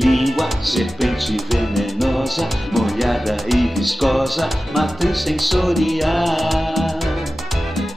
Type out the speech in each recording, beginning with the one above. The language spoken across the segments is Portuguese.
Língua, serpente venenosa, molhada e viscosa, matriz sensorial.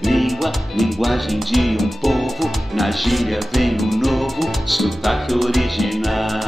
Língua, linguagem de um povo, na gíria vem um novo sotaque original.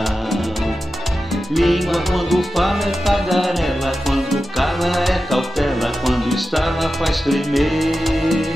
Língua, quando fala é tagarela, quando cala é cautela, quando estala faz tremer.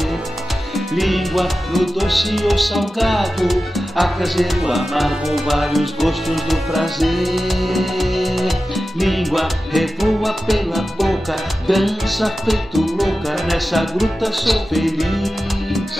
Língua, no doce ou salgado, a caseiro amargo, vários gostos do prazer. Língua, revoa pela boca, dança feito louca, nessa gruta sou feliz.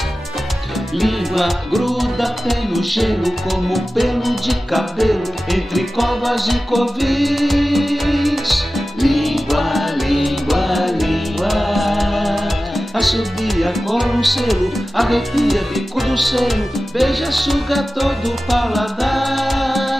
Língua gruda até no gelo como pelo de cabelo entre covas e covis. Assobia, cola um selo, arrepia, bico do seio, beija, suga todo o paladar.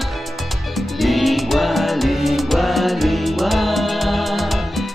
Língua, língua, língua.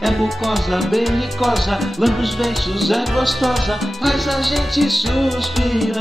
É mucosa, belicosa, lambe os beiços, é gostosa, faz a gente suspirar.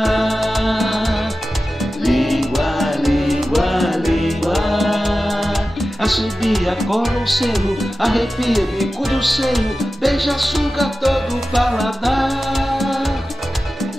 Cola o selo, arrepia, bico do seio, beija, suga todo o paladar.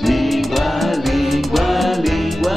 Língua, língua, língua.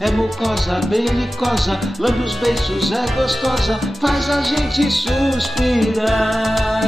É mucosa, belicosa, lambe os beiços, é gostosa, faz a gente suspirar.